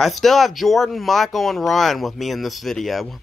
I still have Jordan, Michael, and Ryan with me in this video.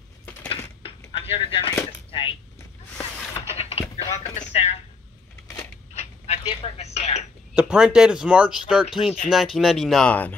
I'm here to donate this tape. You're welcome, Miss Sarah. A different Miss Sarah. The print date is March 13th, 1999.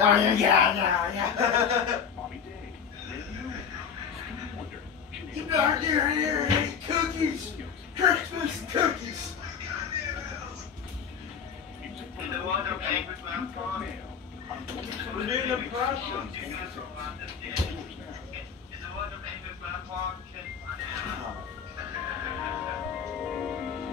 Oh, yeah, yeah, yeah. Get back here here and eat cookies. Christmas cookies. In the words of angry grandpa. We're doing impressions. In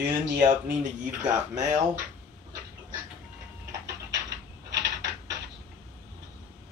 Doing the opening to You've Got Mail.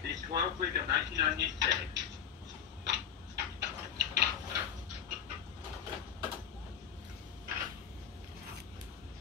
The 12th week of 1996.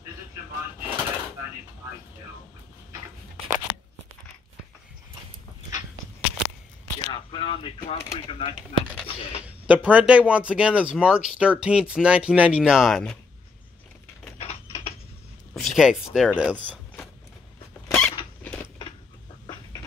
Visit Jumanji 1995 Yeah, put on the 12th week of 1996. The print date once again is March 13th, 1999. Okay, there it is.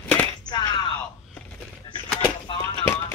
It's out. Let's turn the phone on.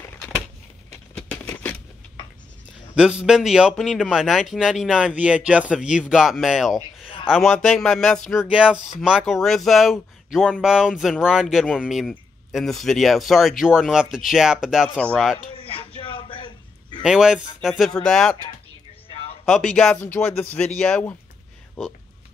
This has been the opening to my 1999 VHS of You've Got Mail. I want to thank my messenger guests, Michael Rizzo, Jordan Bones, and Ryan Goodwin me in, this video. Sorry Jordan left the chat, but that's alright. Good job, man. Anyways, that's it for that. Happy in yourself. Hope you guys enjoyed this video.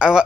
I,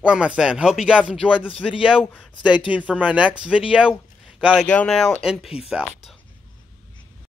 what am I saying? Hope you guys enjoyed this video. Stay tuned for my next video. Gotta go now, and peace out.